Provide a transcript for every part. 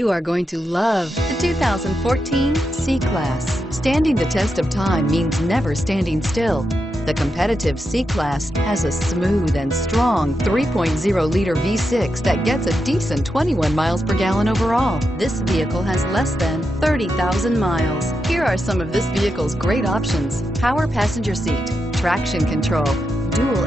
are going to love the 2014 C-Class. Standing the test of time means never standing still. The competitive C-Class has a smooth and strong 3.0-liter V6 that gets a decent 21 miles per gallon overall. This vehicle has less than 30,000 miles. Here are some of this vehicle's great options. Power passenger seat, traction control, dual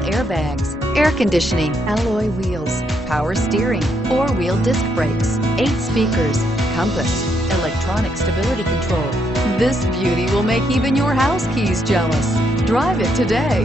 airbags, air conditioning, alloy wheels, power steering, four-wheel disc brakes, eight speakers, compass, electronic stability control. This beauty will make even your house keys jealous. Drive it today.